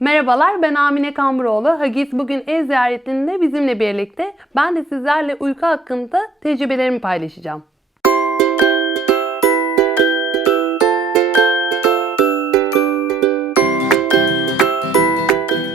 Merhabalar ben Amine Kamburoğlu. Hagis bugün ev ziyaretinde bizimle birlikte. Ben de sizlerle uyku hakkında tecrübelerimi paylaşacağım.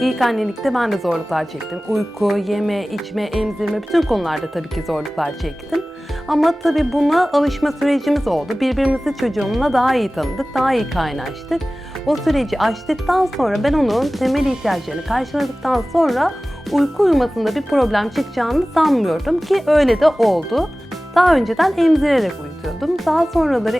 İlk annelikte ben de zorluklar çektim. Uyku, yeme, içme, emzirme bütün konularda tabii ki zorluklar çektim. Ama tabii buna alışma sürecimiz oldu. Birbirimizi çocuğumla daha iyi tanıdık, daha iyi kaynaştık. O süreci aştıktan sonra ben onun temel ihtiyaçlarını karşıladıktan sonra uyku uyumasında bir problem çıkacağını sanmıyordum ki öyle de oldu. Daha önceden emzirerek uyutuyordum. Daha sonraları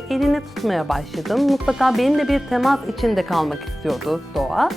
elini tutmaya başladım. Mutlaka benimle bir temas içinde kalmak istiyordu Doğa.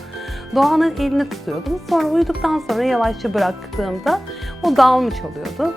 Doğan'ın elini tutuyordum. Sonra uyuduktan sonra yavaşça bıraktığımda o dağılmış oluyordu.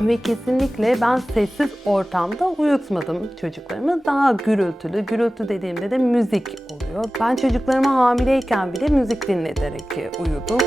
Ve kesinlikle ben sessiz ortamda uyutmadım çocuklarımı. Daha gürültülü, gürültü dediğimde de müzik oluyor. Ben çocuklarıma hamileyken bile müzik dinleterek uyudum.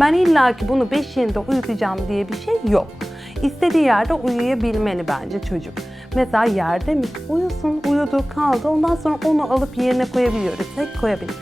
Ben illaki bunu beşiğinde uyutacağım diye bir şey yok. İstediği yerde uyuyabilmeli bence çocuk. Mesela yerde mi? Uyusun, uyudu, kaldı. Ondan sonra onu alıp yerine koyabiliyoruz. Tek koyabilir.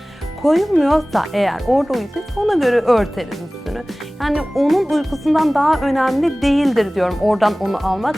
Koyulmuyorsa eğer orada uyuyorsa ona göre örteriz üstünü. Yani onun uykusundan daha önemli değildir diyorum oradan onu almak.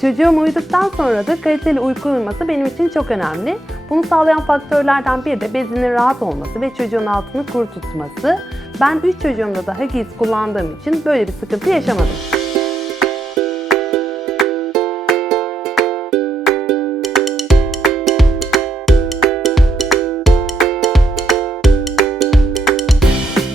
Çocuğum uyuduktan sonra da kaliteli uyku uyuması benim için çok önemli. Bunu sağlayan faktörlerden biri de bezinin rahat olması ve çocuğun altını kuru tutması. Ben 3 çocuğumda da Huggies kullandığım için böyle bir sıkıntı yaşamadım.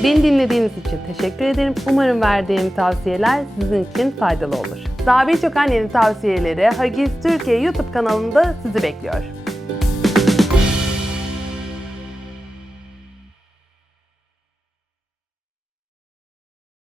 Beni dinlediğiniz için teşekkür ederim. Umarım verdiğim tavsiyeler sizin için faydalı olur. Daha birçok annenin tavsiyeleri Hagis Türkiye YouTube kanalında sizi bekliyor.